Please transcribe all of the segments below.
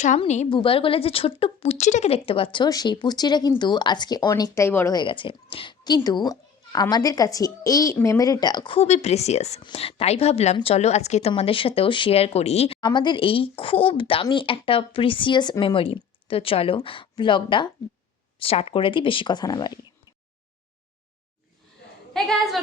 সামনে বুবার গলায় যে ছোট্ট পুচ্চিটাকে দেখতে পাচ্ছ, সেই পুচ্চিটা কিন্তু আজকে অনেকটাই বড় হয়ে গেছে। কিন্তু আমাদের কাছে এই মেমোরিটা খুবই প্রেসিয়াস তাই ভাবলাম, চলো আজকে তোমাদের সাথেও শেয়ার করি আমাদের এই খুব দামি একটা প্রিসিয়াস মেমোরি তো চলো ব্লগটা স্টার্ট করে দিই, বেশি কথা না বাড়ি hey guys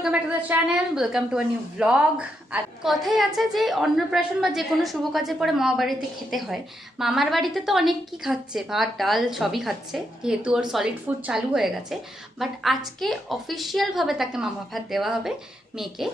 welcome back to the channel welcome to a new blog আর কথাই আছে যে অন্নপ্রাশন বা যে কোনো শুভ কাজের পরে মামা বাড়িতে খেতে হয়। মামার বাড়িতে তো অনেক কি খাচ্ছে? ভাত, ডাল সবই খাচ্ছে। যেহেতু ওর সলিড ফুড চালু হয়ে গেছে। বাট আজকে অফিসিয়ালভাবে তাকে মামা ভাত দেওয়া হবে মেয়েকে।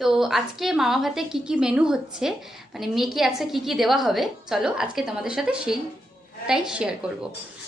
তো আজকে মামা ভাতে কী কী মেনু হচ্ছে? মানে মেয়েকে আজকে কী কী দেওয়া হবে? চলো আজকে তোমাদের সাথে সেইটাই শেয়ার করব।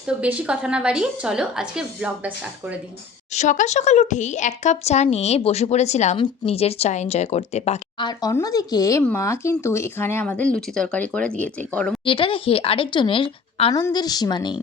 তো বেশি কথা না বাড়িয়ে চলো আজকে ব্লগটা স্টার্ট করে দিন সকাল সকাল উঠেই এক কাপ চা নিয়ে বসে পড়েছিলাম নিজের চা এনজয় করতে। বাকি আর অন্যদিকে মা কিন্তু এখানে আমাদের লুচি তরকারি করে দিয়েছে। গরম এটা দেখে আরেকজনের আনন্দের সীমা নেই।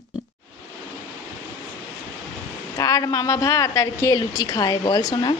কার মামা ভাত আর কে লুচি খায় বল শোনা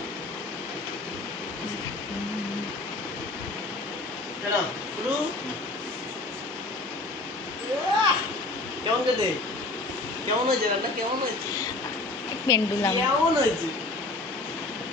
কেন? কেমন কেটে কেমন হয়েছে রান্না? কেমন হয়েছে? পেন্ডুলাম। কেমন হয়েছে?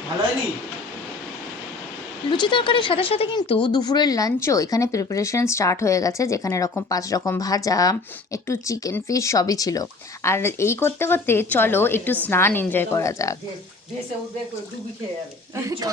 ভালো হয়নি? লুচি তরকারির সাথে সাথে কিন্তু দুপুরের লাঞ্চও এখানে প্রিপারেশন স্টার্ট হয়ে গেছে যেখানে রকম পাঁচ রকম ভাজা একটু চিকেন ফিশ সবই ছিল। আর এই করতে করতে চলো একটু স্নান এনজয় করা যাক।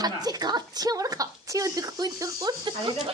খাচ্ছে খাচ্ছে আমার খাচ্ছে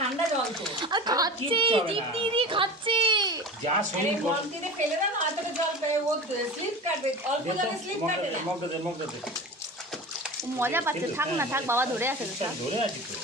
ঠান্ডা জল খাচ্ছে দিয়ে দিয়ে খাচ্ছে। যা আরে শরীর মগ দিয়ে ফেলে দাও জল পেয়ে ও স্লিপ কাটবে। অল্প জলে স্লিপ কাটে না। মগদে মগদে ও মজা পাচ্ছে থাক না থাক বাবা ধরে আছে তো, ধরে আছি তো।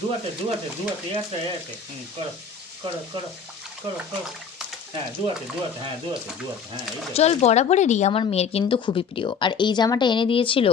দুয়াতে দুয়াতে দুয়াতে একটা একটা হুম করো করো করো করো করো। হ্যাঁ হ্যাঁ হ্যাঁ। চল বরাবরেরই আমার মেয়ের কিন্তু খুবই প্রিয়। আর এই জামাটা এনে দিয়েছিল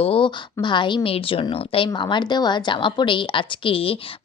ভাই মেয়ের জন্য। তাই মামার দেওয়া জামা পরেই আজকে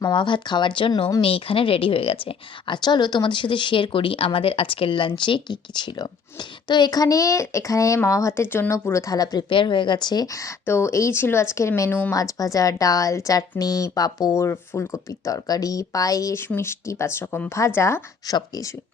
মামা ভাত খাওয়ার জন্য মেয়ে এখানে রেডি হয়ে গেছে। আর চলো তোমাদের সাথে শেয়ার করি আমাদের আজকের লাঞ্চে কি কি ছিল। তো এখানে এখানে মামা ভাতের জন্য পুরো থালা প্রিপেয়ার হয়ে গেছে। তো এই ছিল আজকের মেনু মাছ ভাজা ডাল চাটনি পাঁপড় ফুলকপির তরকারি পায়েস মিষ্টি পাঁচ রকম ভাজা সব কিছুই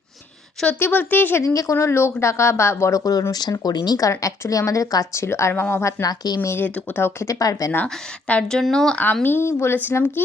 সত্যি বলতে সেদিনকে কোনো লোক ডাকা বা বড় করে অনুষ্ঠান করিনি, কারণ অ্যাকচুয়ালি আমাদের কাজ ছিল আর মামা ভাত না খেয়ে মেয়ে যেহেতু কোথাও খেতে পারবে না, তার জন্য আমি বলেছিলাম কি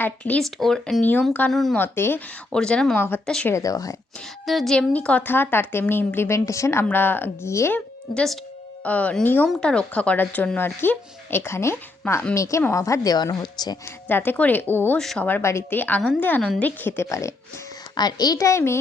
অ্যাটলিস্ট ওর নিয়মকানুন মতে ওর যেন মামা ভাতটা সেরে দেওয়া হয়। তো যেমনি কথা তার তেমনি ইমপ্লিমেন্টেশন আমরা গিয়ে জাস্ট নিয়মটা রক্ষা করার জন্য আর কি এখানে মা, মেয়েকে মামা ভাত দেওয়ানো হচ্ছে, যাতে করে ও সবার বাড়িতে আনন্দে আনন্দে খেতে পারে। আর এই টাইমে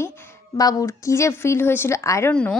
বাবুর কী যে ফিল হয়েছিল আই নো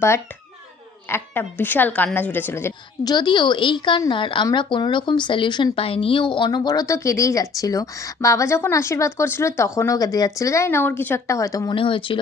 বাট একটা বিশাল কান্না জুড়েছিল যে যদিও এই কান্নার আমরা কোনো রকম সলিউশন পাইনি, ও অনবরত কেঁদেই যাচ্ছিল। বাবা যখন আশীর্বাদ করছিল, তখনও কেঁদে যাচ্ছিল। জানি না ওর কিছু একটা হয়তো মনে হয়েছিল।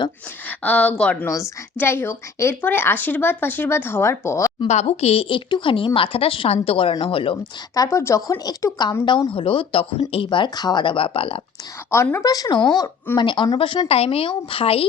গড নোজ যাই হোক, এরপরে আশীর্বাদ ফাশীর্বাদ হওয়ার পর বাবুকে একটুখানি মাথাটা শান্ত করানো হলো। তারপর যখন একটু কাম ডাউন হলো, তখন এইবার খাওয়া দাওয়া পালা। অন্নপ্রাশনও মানে অন্নপ্রাশনের টাইমেও ভাই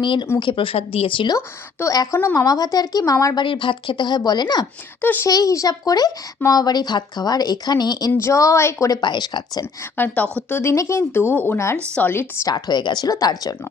মেয়ের মুখে প্রসাদ দিয়েছিল। তো এখনও মামা ভাতে আর কি মামার বাড়ির ভাত খেতে হয় বলে না? তো সেই হিসাব করে মামা বাড়ির ভাত খাওয়ার এখানে এনজয় করে পায়েস খাচ্ছেন। মানে তখন তো দিনে কিন্তু ওনার সলিড স্টার্ট হয়ে গেছিল তার জন্য।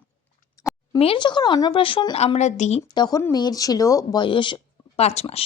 মেয়ের যখন অন্নপ্রাশন আমরা দিই, তখন মেয়ের ছিল বয়স পাঁচ মাস।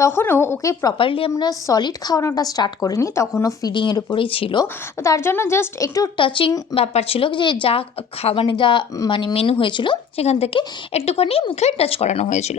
তখনও ওকে প্রপারলি আমরা সলিড খাওয়ানোটা স্টার্ট করিনি, তখনও ফিডিংয়ের উপরেই ছিল। তো তার জন্য জাস্ট একটু টাচিং ব্যাপার ছিল যে যা খা মানে যা মানে মেনু হয়েছিল, সেখান থেকে একটুখানি মুখে টাচ করানো হয়েছিল।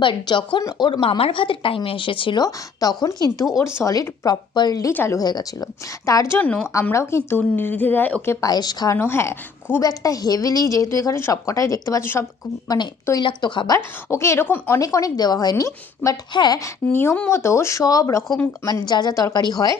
বাট যখন ওর মামার ভাতের টাইমে এসেছিল, তখন কিন্তু ওর সলিড প্রপারলি চালু হয়ে গেছিল। তার জন্য আমরাও কিন্তু নির্দ্বিধায় ওকে পায়েস খাওয়ানো হ্যাঁ খুব একটা হেভিলি যেহেতু এখানে সব কটাই দেখতে পাচ্ছ, সব মানে তৈলাক্ত খাবার, ওকে এরকম অনেক অনেক দেওয়া হয়নি বাট হ্যাঁ নিয়ম মতো সব রকম মানে যা যা তরকারি হয়,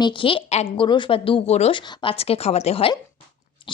মেখে এক গোরস বা দু গোরস বাচ্চাকে খাওয়াতে হয়।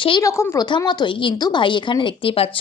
সেই রকম প্রথা মতোই কিন্তু ভাই এখানে দেখতেই পাচ্ছ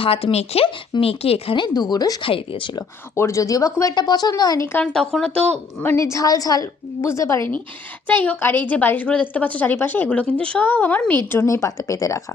ভাত মেখে মেখে এখানে দু গোরস খাইয়ে দিয়েছিল। ওর যদিও বা খুব একটা পছন্দ হয়নি, কারণ তখনও তো মানে ঝাল ঝাল বুঝতে পারিনি। যাই হোক, আর এই যে বালিশগুলো দেখতে পাচ্ছ চারিপাশে, এগুলো কিন্তু সব আমার মেয়ের জন্যই পাতে, পেতে রাখা।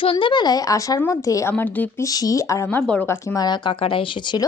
সন্ধেবেলায় আসার মধ্যে আমার দুই পিসি আর আমার বড় কাকিমারা, কাকারা এসেছিল।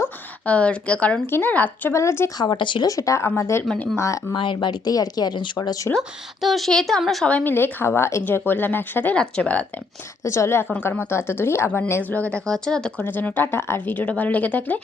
কারণ কি না রাত্রেবেলার যে খাওয়াটা ছিল সেটা আমাদের মানে মা, মায়ের বাড়িতেই আর কি অ্যারেঞ্জ করা ছিল। তো সেহেতু আমরা সবাই মিলে খাওয়া এনজয় করলাম একসাথে রাত্রেবেলাতে। তো চলো এখনকার মতো এত দূরই আবার নেক্সট ব্লগে দেখা হচ্ছে। ততক্ষণের জন্য টাটা। আর ভিডিওটা ভালো লেগে থাকলে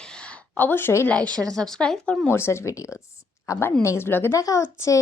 অবশ্যই like share subscribe for more such videos আবার নেক্সট ব্লগে দেখা হচ্ছে।